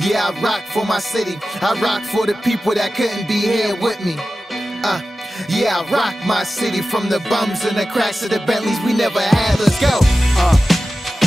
Yeah, I rock for my city. I rock for the people that couldn't be here with me. Uh, yeah, I rock my city from the bums and the cracks to the Bentleys we never had. Let's go. Uh,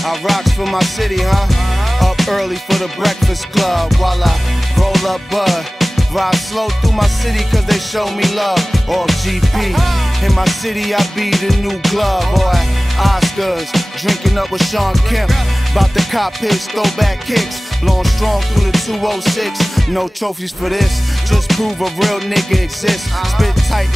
I rocks for my city, huh? Up early for the breakfast club while I roll up bud. Ride slow through my city cause they show me love. Off GP. In my city, I be the new glove. Or Oscars, drinking up with Shawn Kemp. About the cop hits, throwback kicks. Blowing strong through the 206. No trophies for this. Just prove a real nigga exists. Spit tight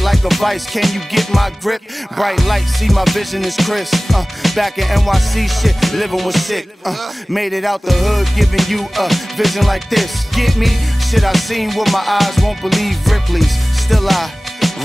like a vice. Can you get my grip? Bright light, see my vision is crisp. Uh, back in NYC shit, living was sick. Uh, made it out the hood, giving you a vision like this. Get me? Shit I seen with my eyes, won't believe Ripley's. Still I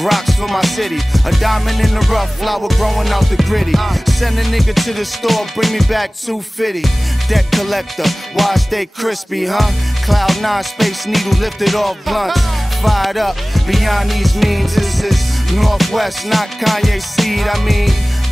Rocks for my city. A diamond in the rough, flower growing out the gritty. Send a nigga to the store, bring me back 250. Debt collector, why stay crispy, huh? Cloud nine, space needle lifted off blunts. Fired up, beyond these means. This is Northwest, not Kanye seed. I mean,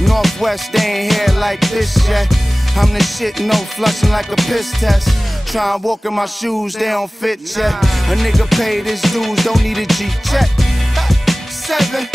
Northwest, they ain't here like this yet. I'm the shit, no flushing like a piss test. Try and walk in my shoes, they don't fit yet. A nigga paid his dues, don't need a G check seven.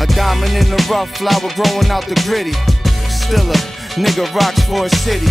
A diamond in the rough, flower growing out the gritty. Still a nigga rocks for a city.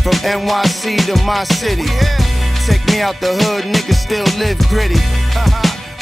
From NYC to my city. Oh, Take me out the hood, niggas still live gritty.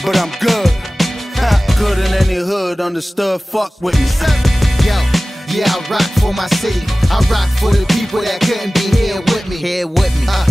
But I'm good. Good in any hood, understood, fuck with me. Yo, yeah, I rock for my city. I rock for the people that couldn't be here with me. Here with me. Uh,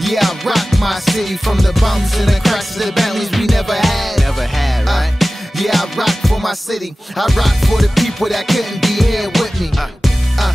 yeah, I rock my city from the bums and the cracks to the Bentleys we never had. Never had, right? Uh, yeah, I rock for my city. I rock for the people that couldn't be here with me. Uh, uh,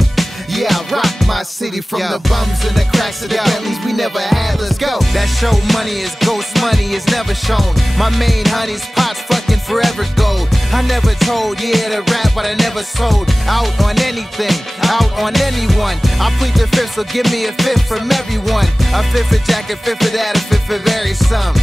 yeah, I rock my city from Yo. the bums and the cracks to the. Bentleys we never had. Let's go. That show money is ghost money, is never shown. My main honey's pots forever gold. I never told, yeah, to rap, but I never sold out on anything, out on anyone. I plead the fifth, so give me a fifth from everyone. A fifth for Jack, a fifth for that, a fifth for very some.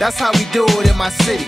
That's how we do it in my city.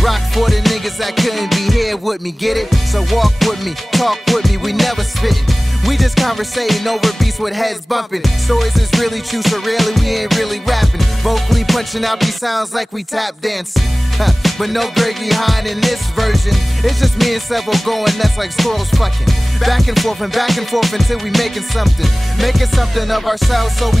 Rock for the niggas that couldn't be here with me, get it? So walk with me, talk with me, we never spittin'. We just conversating over beats with heads bumping. Stories is really true? So really, we ain't really rapping. Vocally punching out these sounds like we tap dancing. But no Greggy Hine in this version. It's just me and several going nuts like squirrels fucking. Back and forth and back and forth until we making something. Making something of ourselves, so we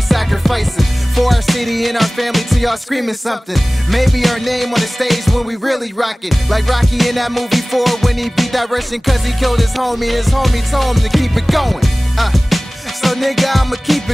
sacrificing. For our city and our family till y'all screaming something. Maybe our name on the stage when we really rock it. Like Rocky in that movie 4 when he beat that Russian cause he killed his homie. His homie told him to keep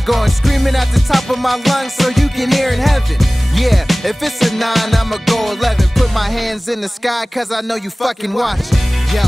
going, screaming at the top of my lungs so you can hear in heaven. Yeah, if it's a nine, I'ma go 11. Put my hands in the sky, cause I know you fucking watching. Yo,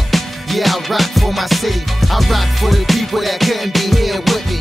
yeah, I rock for my city. I rock for the people that couldn't be here with me.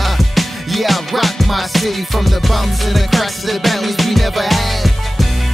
Uh, yeah, I rock my city from the bums and the cracks to the Bentleys we never had.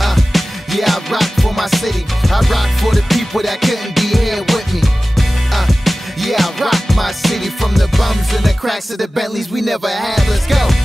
Uh, yeah, I rock for my city. I rock for the people that couldn't be here city from the bums and the cracks to the Bentleys we never had. Let's go.